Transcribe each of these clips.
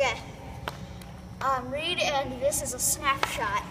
Okay. Um, Reed, and this is a snapshot.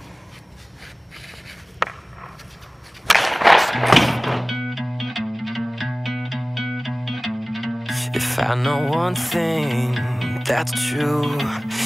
If I know one thing that's true,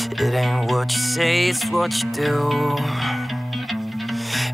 it ain't what you say, it's what you do.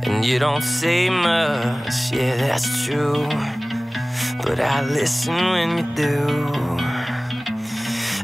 And you don't say much, yeah, that's true. But I listen when you do.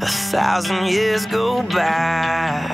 A thousand years go by,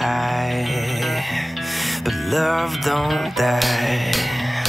but love don't die.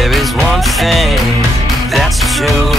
There is one thing that's true,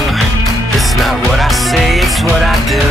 it's not what I say, it's what I do.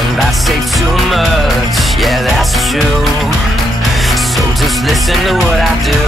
And I say too much, yeah, that's true. So just listen to what I do.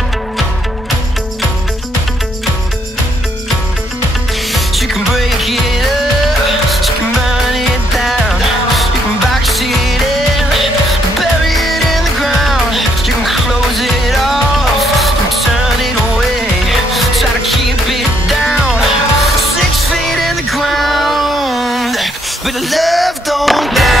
left on down.